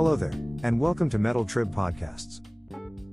Hello there, and welcome to Metal Trib Podcasts.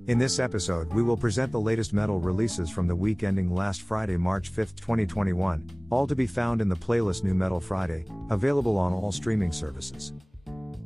In this episode, we will present the latest metal releases from the week ending last Friday, March 5, 2021, all to be found in the playlist New Metal Friday, available on all streaming services.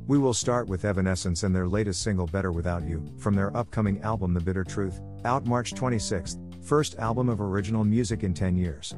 We will start with Evanescence and their latest single Better Without You, from their upcoming album The Bitter Truth, out March 26, first album of original music in 10 years.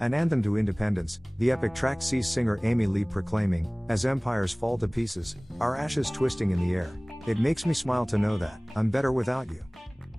An anthem to independence, the epic track sees singer Amy Lee proclaiming, As empires fall to pieces, our ashes twisting in the air, it makes me smile to know that, I'm better without you.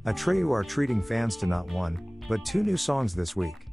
Atreyu are treating fans to not one, but two new songs this week.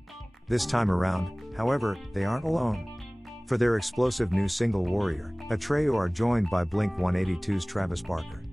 This time around, however, they aren't alone. For their explosive new single Warrior, Atreyu are joined by Blink 182's Travis Barker.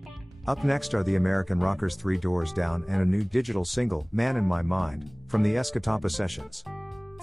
Up next are the American Rockers Three Doors Down and a new digital single, Man in My Mind, from the Escatapa Sessions.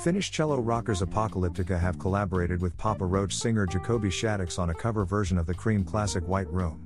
Finnish cello rockers Apocalyptica have collaborated with Papa Roach singer Jacoby Shaddix on a cover version of the Cream classic White Room.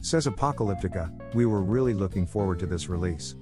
Says Apocalyptica, we were really looking forward to this release.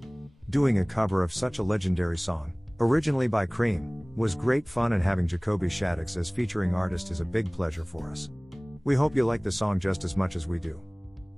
Doing a cover of such a legendary song, originally by Cream, was great fun and having Jacoby Shaddix as featuring artist is a big pleasure for us. We hope you like the song just as much as we do.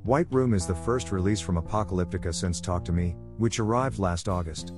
White Room is the first release from Apocalyptica since Talk to Me, which arrived last August.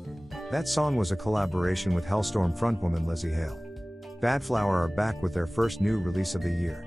That song was a collaboration with Halestorm frontwoman Lzzy Hale. Badflower are back with their first new release of the year.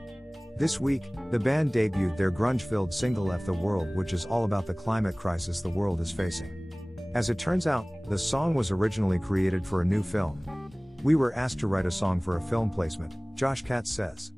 This week, the band debuted their grunge filled single F the World, which is all about the climate crisis the world is facing. As it turns out, the song was originally created for a new film. We were asked to write a song for a film placement, Josh Katz says.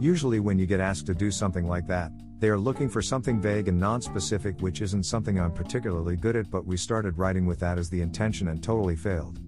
Usually, when you get asked to do something like that, they are looking for something vague and non-specific which isn't something I'm particularly good at but we started writing with that as the intention and totally failed.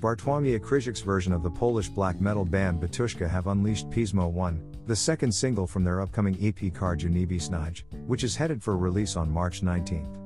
Bartłomiej Krysiak's version of the Polish black metal band Batushka have unleashed Pismo 1, the second single from their upcoming EP Kardziew Niebie which is headed for release on March 19th.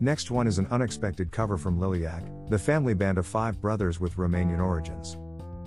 Next one is an unexpected cover from Liliac, the family band of five brothers with Romanian origins.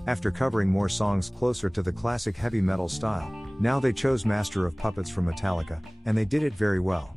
After covering more songs closer to the classic heavy metal style, now they chose Master of Puppets from Metallica, and they did it very well.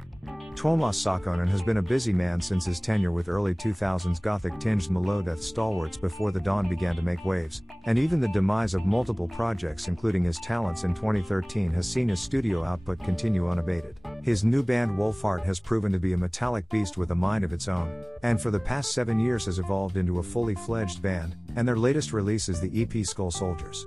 Tuomas Saukkonen has been a busy man since his tenure with early 2000s gothic tinged melodeath stalwarts before the dawn began to make waves, and even the demise of multiple projects, including his talents in 2013, has seen his studio output continue unabated. His new band Wolfheart has proven to be a metallic beast with a mind of its own, and for the past seven years has evolved into a fully fledged band, and their latest release is the EP Skull Soldiers.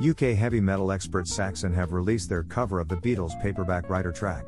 UK heavy metal experts Saxon have released their cover of the Beatles' paperback writer track.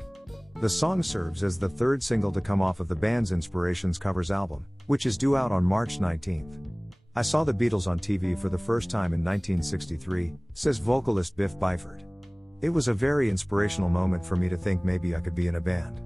The song serves as the third single to come off of the band's Inspirations covers album, which is due out on March 19th. I saw the Beatles on TV for the first time in 1963, says vocalist Biff Byford. It was a very inspirational moment for me to think maybe I could be in a band.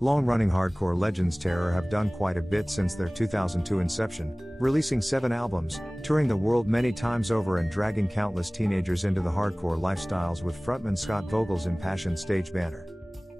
Long running hardcore legends Terror have done quite a bit since their 2002 inception, releasing seven albums, touring the world many times over, and dragging countless teenagers into the hardcore lifestyles with frontman Scott Vogel's impassioned stage banner.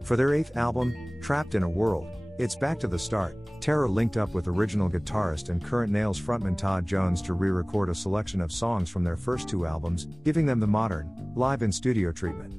For their eighth album, Trapped in a World, it's back to the start. Terror linked up with original guitarist and current Nails frontman Todd Jones to re record a selection of songs from their first two albums, giving them the modern, live in studio treatment.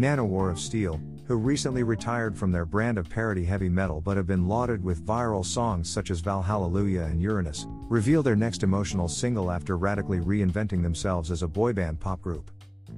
Nanowar of Steel, who recently retired from their brand of parody heavy metal but have been lauded with viral songs such as Valhallelujah and Uranus, reveal their next emotional single after radically reinventing themselves as a boyband pop group.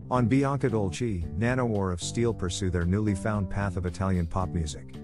On Bianca Dolci, Nanowar of Steel pursue their newly found path of Italian pop music.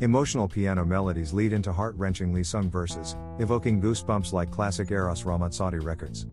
Emotional piano melodies lead into heart wrenchingly sung verses, evoking goosebumps like classic Eros Ramazzotti records.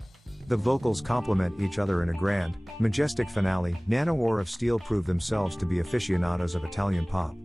The vocals complement each other in a grand, majestic finale. Nanowar of Steel prove themselves to be aficionados of Italian pop.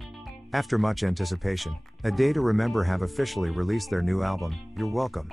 After much anticipation, A Day to Remember have officially released their new album, You're Welcome.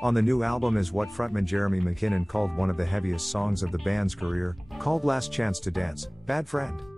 On the new album is what frontman Jeremy McKinnon called one of the heaviest songs of the band's career, called Last Chance to Dance, Bad Friend.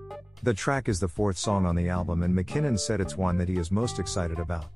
The track is the fourth song on the album, and McKinnon said it's one that he is most excited about.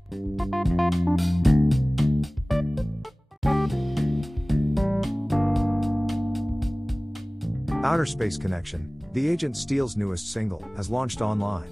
Outer Space Connection, the Agent Steel's newest single, has launched online.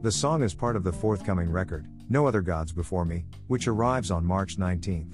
The song is part of the forthcoming record, No Other Gods Before Me, which arrives on March 19th.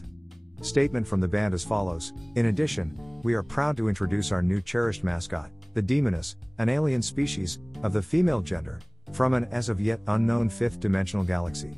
Statement from the band as follows In addition, we are proud to introduce our new cherished mascot, the Demoness, an alien species, of the female gender, from an as of yet unknown fifth dimensional galaxy.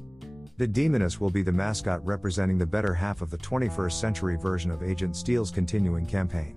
The Demoness will be the mascot representing the better half of the 21st century version of Agent Steel's continuing campaign.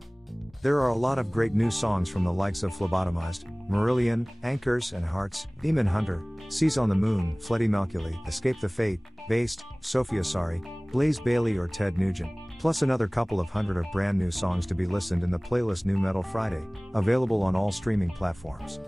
There are a lot of great new songs from the likes of Phlebotomized, Marillion, Anchors and Hearts, Demon Hunter, Seas on the Moon, Freddie Mercury, Escape the Fate, Based, Sofia Sari, Blaze Bayley or Ted Nugent, plus another couple of hundred of brand new songs to be listened in the playlist New Metal Friday, available on all streaming platforms.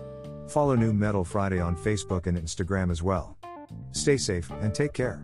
Follow New Metal Friday on Facebook and Instagram as well. Stay safe and take care.